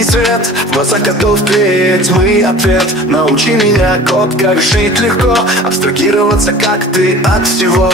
свет. В глазах готов клеить мой ответ. Научи меня, кот, как жить легко. Абстрагироваться, как ты от всего.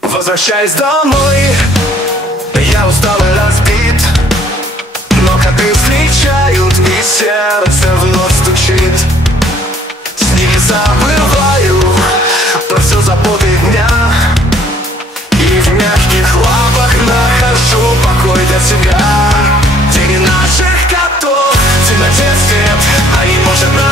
Возвращаясь домой Я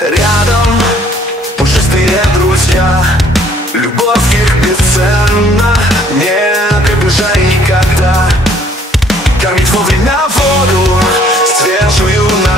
рядом. Пушистые друзья. Любовь их бесценна. Не приближай никогда Кормить вовремя воду Свежую наливать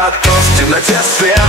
Наших котов в темноте свет.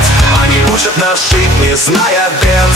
Они учат нас жить, не зная бед.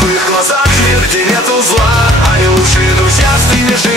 В их глазах мир, где нету зла. Они лучшие друзья, с ними жить